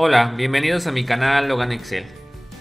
Hola, bienvenidos a mi canal Logan Excel.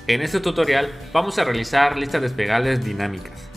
En este tutorial vamos a realizar listas despegables dinámicas.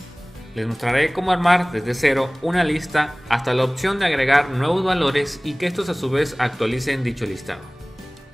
Les mostraré cómo armar desde cero una lista hasta la opción de agregar nuevos valores y que estos a su vez actualicen dicho listado.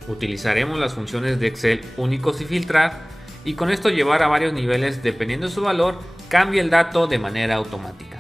Utilizaremos las funciones de Excel únicos y filtrar y con esto llevar a varios niveles dependiendo de su valor cambie el dato de manera automática.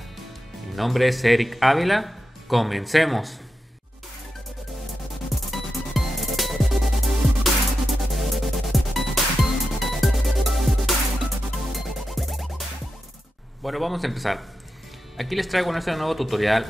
Mi nombre es Eric Ávila, comencemos. Bueno, vamos a empezar. Aquí les traigo en este nuevo tutorial.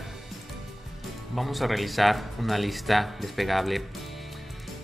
Vamos a realizar una lista despegable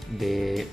de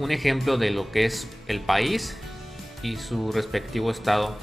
un ejemplo de lo que es el país y su respectivo estado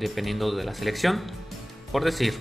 dependiendo de la selección. Por decir,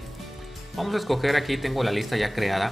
vamos a escoger aquí, tengo la lista ya creada.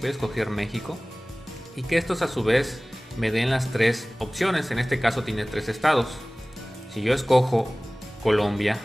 Voy a escoger México y que estos a su vez me den las tres opciones. En este caso tiene tres estados. Si yo escojo Colombia,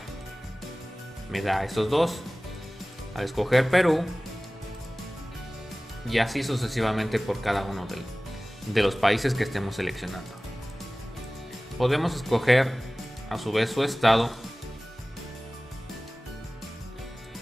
me da estos dos. Al escoger Perú, y así sucesivamente por cada uno de, los países que estemos seleccionando. Podemos escoger a su vez su estado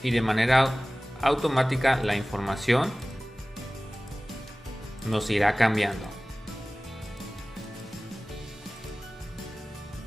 y de manera automática la información nos irá cambiando.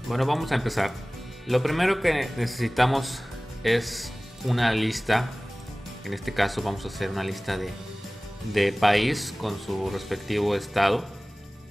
Bueno, vamos a empezar. Lo primero que necesitamos es una lista. En este caso vamos a hacer una lista de, de país con su respectivo estado.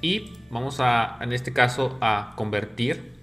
Y vamos a, en este caso, a convertir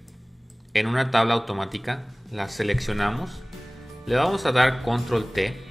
en una tabla automática. La seleccionamos. Le vamos a dar control T.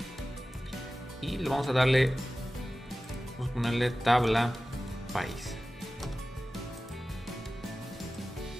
Y le vamos a darle, vamos a ponerle tabla país.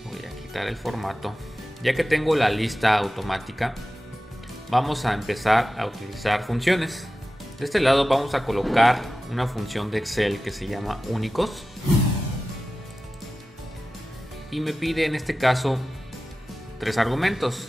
Voy a quitar el formato. Ya que tengo la lista automática, vamos a empezar a utilizar funciones. De este lado vamos a colocar una función de Excel que se llama únicos. Y me pide en este caso tres argumentos.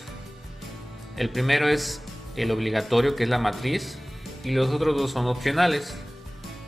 El primero es el obligatorio que es la matriz y los otros dos son opcionales.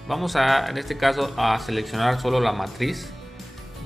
Vamos a en este caso a seleccionar solo la matriz.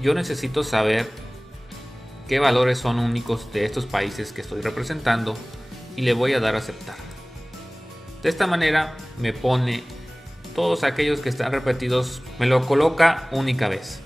Yo necesito saber qué valores son únicos de estos países que estoy representando y le voy a dar a aceptar. De esta manera me pone todos aquellos que están repetidos, me lo coloca única vez.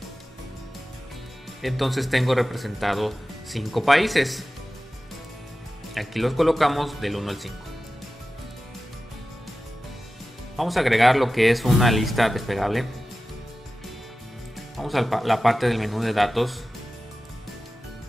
Entonces tengo representado 5 países. Aquí los colocamos del 1 al 5. Vamos a agregar lo que es una lista desplegable. Vamos a la parte del menú de datos.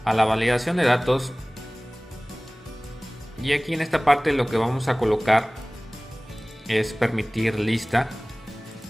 A la validación de datos y aquí en esta parte lo que vamos a colocar es permitir lista.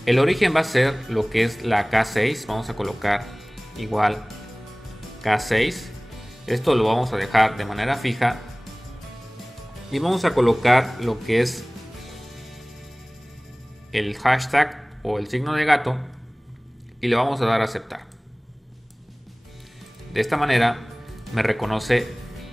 El origen va a ser lo que es la K6 vamos a colocar igual K6 esto lo vamos a dejar de manera fija. Y vamos a colocar lo que es el hashtag o el signo de gato. Y le vamos a dar a aceptar. De esta manera me reconoce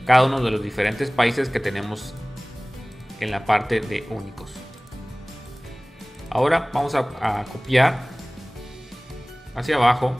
cada uno de los diferentes países que tenemos en la parte de únicos. Ahora vamos a, copiar hacia abajo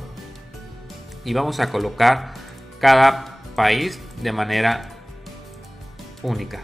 y vamos a colocar cada país de manera única.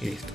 Y listo.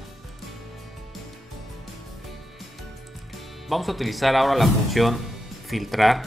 Vamos a utilizar ahora la función filtrar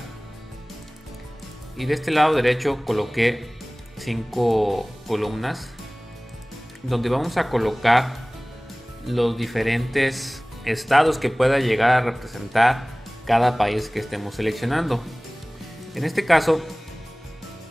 y de este lado derecho coloqué cinco columnas donde vamos a colocar los diferentes estados que pueda llegar a representar cada país que estemos seleccionando. En este caso,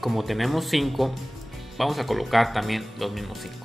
como tenemos 5, vamos a colocar también los mismos 5.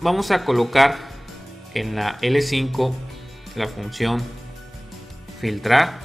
Vamos a colocar en la L5 la función filtrar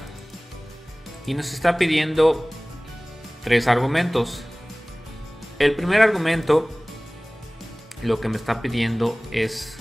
y nos está pidiendo tres argumentos. El primer argumento lo que me está pidiendo es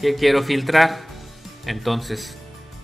que quiero filtrar. Entonces,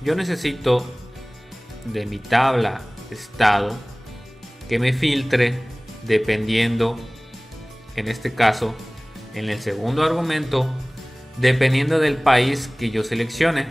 yo necesito de mi tabla estado que me filtre dependiendo, en este caso, en el segundo argumento, dependiendo del país que yo seleccione.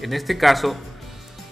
En este caso,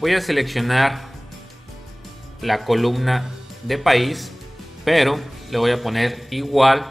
voy a seleccionar la columna de país, pero le voy a poner igual,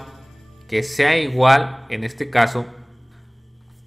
que sea igual en este caso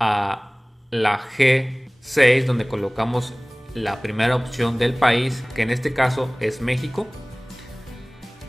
a la G6 donde colocamos la primera opción del país, que en este caso es México.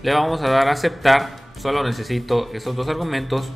Le vamos a dar a aceptar, solo necesito esos dos argumentos.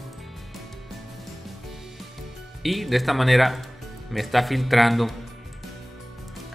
Y de esta manera me está filtrando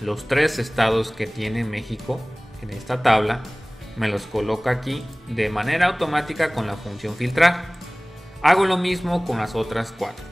los tres estados que tiene México en esta tabla. Me los coloca aquí de manera automática con la función filtrar. Hago lo mismo con las otras cuatro.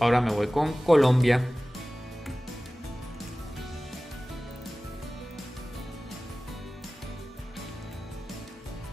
Ahora me voy con Colombia.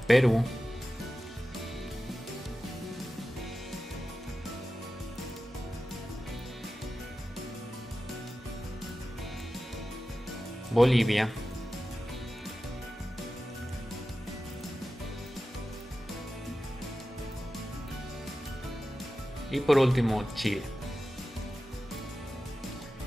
Perú. Bolivia. Y por último, Chile.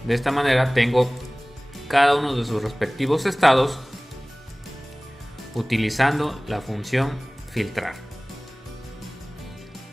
De esta manera tengo cada uno de sus respectivos estados utilizando la función filtrar.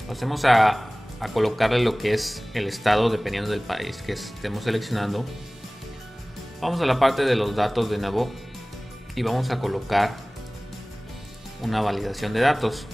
Pasemos a, colocarle lo que es el estado dependiendo del país que estemos seleccionando. Vamos a la parte de los datos de nuevo y vamos a colocar una validación de datos.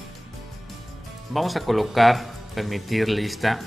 Vamos a colocar permitir lista.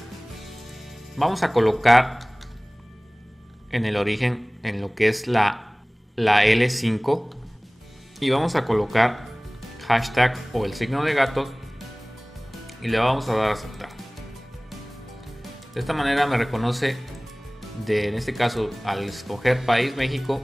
Vamos a colocar en el origen en lo que es la, la L5 y vamos a colocar hashtag o el signo de gato y le vamos a dar a aceptar. De esta manera me reconoce de, en este caso, al escoger país México,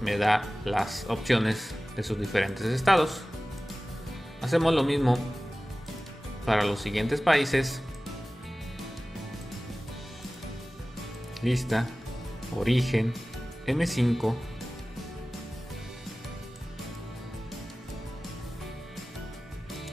me da las opciones de sus diferentes estados. Hacemos lo mismo para los siguientes países. Lista origen, M5,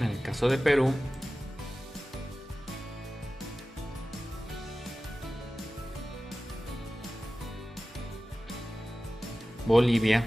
en el caso de Perú, Bolivia,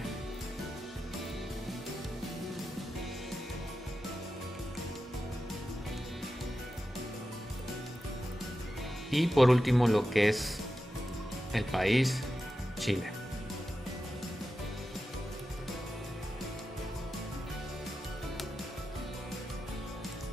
y por último lo que es el país Chile.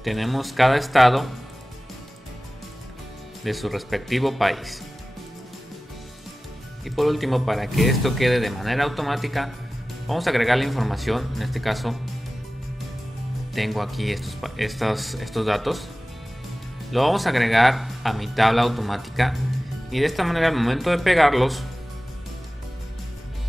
Tenemos cada estado de su respectivo país. Y por último, para que esto quede de manera automática, vamos a agregar la información. En este caso, tengo aquí estos, datos. Lo vamos a agregar a mi tabla automática y de esta manera al momento de pegarlos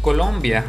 Colombia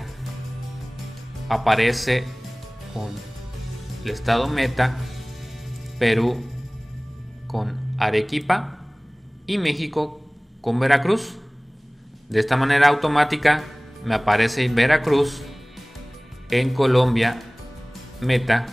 aparece con el estado meta Perú con Arequipa y México con Veracruz de esta manera automática me aparece Veracruz en Colombia meta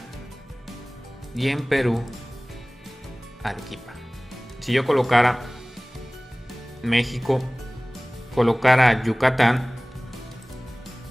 y en Perú Arequipa si yo colocara México, colocar a Yucatán,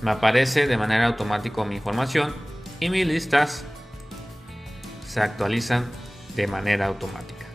me aparece de manera automática mi información y mis listas se actualizan de manera automática.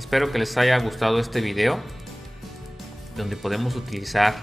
Espero que les haya gustado este video donde podemos utilizar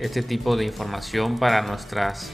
este tipo de información para nuestras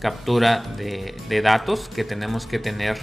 captura de, de datos que tenemos que tener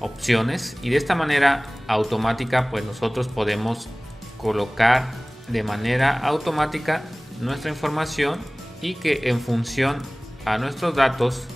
opciones. Y de esta manera automática pues nosotros podemos colocar de manera automática nuestra información y que en función a nuestros datos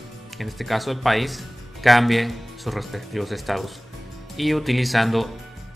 en este caso el país cambie sus respectivos estados. Y utilizando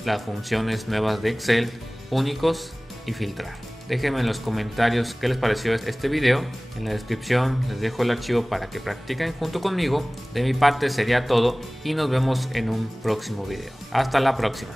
las funciones nuevas de Excel únicos y filtrar Déjenme en los comentarios qué les pareció este video. En la descripción les dejo el archivo para que practiquen junto conmigo. De mi parte sería todo y nos vemos en un próximo video. Hasta la próxima.